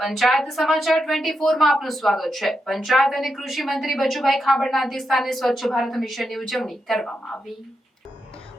પંચાયત સમાચાર ટ્વેન્ટી ફોરમાં આપનું સ્વાગત છે. પંચાયત અને કૃષિ મંત્રી બચુભાઈ ખાબડના અધ્યક્ષસ્થાને સ્વચ્છ ભારત મિશનની ઉજવણી કરવામાં આવી.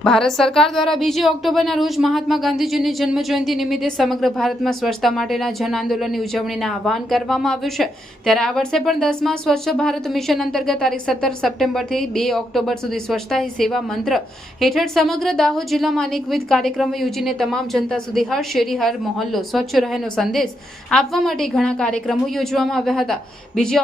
ભારત સરકાર દ્વારા બીજી ઓક્ટોબરના રોજ મહાત્મા ગાંધીજીની જન્મજયંતિ નિમિત્તે સમગ્ર ભારતમાં સ્વચ્છતા માટેના જન આંદોલનની ઉજવણીના આહવાન કરવામાં આવ્યું છે. ત્યારે આ વર્ષે પણ દસમા સ્વચ્છ ભારત મિશન અંતર્ગત તારીખ સત્તર સપ્ટેમ્બરથી બે ઓક્ટોબર સુધી સ્વચ્છતા હી સેવા મંત્ર હેઠળ સમગ્ર દાહોદ જિલ્લામાં અનેકવિધ કાર્યક્રમો યોજીને તમામ જનતા સુધી હર શેરી, હર મોહલ્લો સ્વચ્છ રહેનો સંદેશ આપવા માટે ઘણા કાર્યક્રમો યોજવામાં આવ્યા હતા. બીજી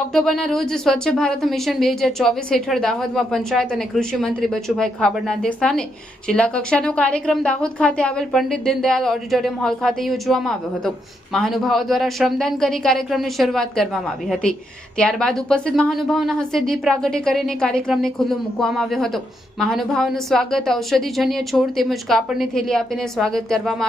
ઓક્ટોબરના રોજ સ્વચ્છ ભારત મિશન બે હજાર ચોવીસ હેઠળ દાહોદમાં પંચાયત અને કૃષિ મંત્રી બચુભાઈ ખાબડના અધ્યક્ષસ્થાને જિલ્લા કક્ષાનો કાર્યક્રમ દાહોદ ખાતે આવેલ પંડિત દીનદયાલ ઓડિટોરિયમ હોલ ખાતે યોજવામાં આવ્યો હતો. મહાનુભાવો દ્વારા શ્રમદાન કરી કાર્યક્રમની શરૂઆત કરવામાં આવી હતી. ત્યારબાદ ઉપસ્થિત મહાનુભાવોના હસ્તે દીપ પ્રાગટ્ય કરીને કાર્યક્રમને ખુલ્લો મૂકવામાં આવ્યો હતો. મહાનુભાવોનું સ્વાગત ઔષધિજન્ય છોડ તેમજ કાપડની થેલી આપીને સ્વાગત કરવામાં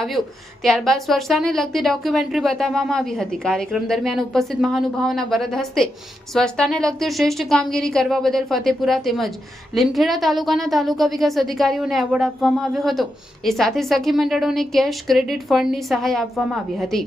આવ્યું. ત્યારબાદ સ્વચ્છતાને લગતી ડોક્યુમેન્ટરી બતાવવામાં આવી હતી. કાર્યક્રમ દરમિયાન ઉપસ્થિત મહાનુભાવોના વરદ હસ્તે સ્વચ્છતાને લગતી શ્રેષ્ઠ કામગીરી કરવા બદલ ફતેપુરા તેમજ લીમખેડા તાલુકાના તાલુકા વિકાસ અધિકારીઓને એવોર્ડ આપવામાં આવ્યો હતો. એ સાથે સખી મંડળોને કેશ ક્રેડિટ ફંડની સહાય આપવામાં આવી હતી.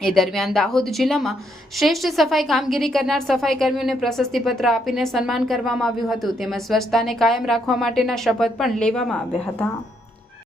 એ દરમિયાન દાહોદ જિલ્લામાં શ્રેષ્ઠ સફાઈ કામગીરી કરનાર સફાઈ કર્મીઓને પ્રશસ્તિપત્ર આપીને સન્માન કરવામાં આવ્યું હતું. તેમજ સ્વચ્છતાને કાયમ રાખવા માટેના શપથ પણ લેવામાં આવ્યા હતા.